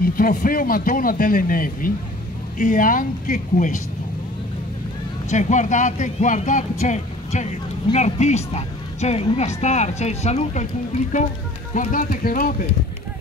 il trofeo Madonna delle Nevi è anche questo. Cioè guardate, guardate, c'è, un artista, c'è una star, c'è il saluto al pubblico, guardate che robe.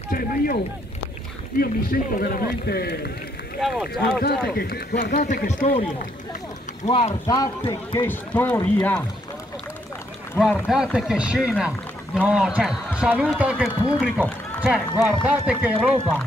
Cioè, ma io, io mi sento veramente... Guardate che, guardate che storia, guardate che storia, guardate che scena, no, cioè, saluto anche il pubblico, cioè, guardate che roba,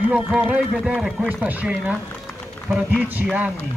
io vorrei vedere questa scena fra dieci anni,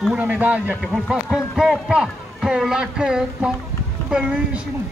una medaglia che vuol fare con coppa, con la coppa, bellissimo,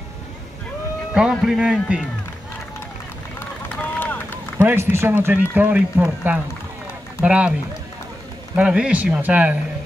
complimenti. Questi sono genitori importanti, bravi, bravissima, cioè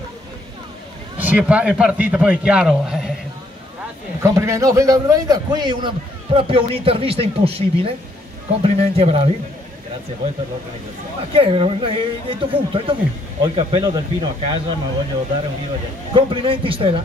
è, pa- è partita, poi è chiaro. Eh, complimenti, no, venga qui una, proprio un'intervista impossibile, complimenti e bravi. Grazie a voi per l'organizzazione. Ma che è, è dovuto, è dovuto. Ho il cappello del Pino a casa, ma voglio dare un viva agli altri. Complimenti Stella,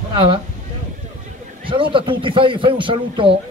brava. Saluta tutti, fai, fai un saluto.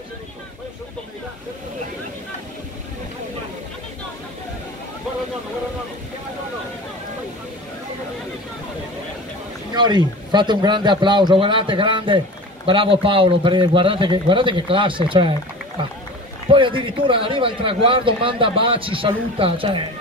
Signori, fate un grande applauso, guardate grande, bravo Paolo, guardate che, guardate che classe, cioè, ah. Poi addirittura arriva il traguardo, manda baci, saluta, cioè,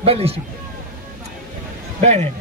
bellissimo. Bene,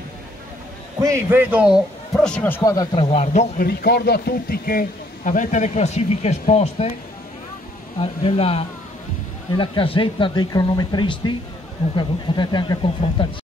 qui vedo prossima squadra al traguardo, ricordo a tutti che avete le classifiche esposte ah, nella, nella casetta dei cronometristi, comunque potete anche confrontarci.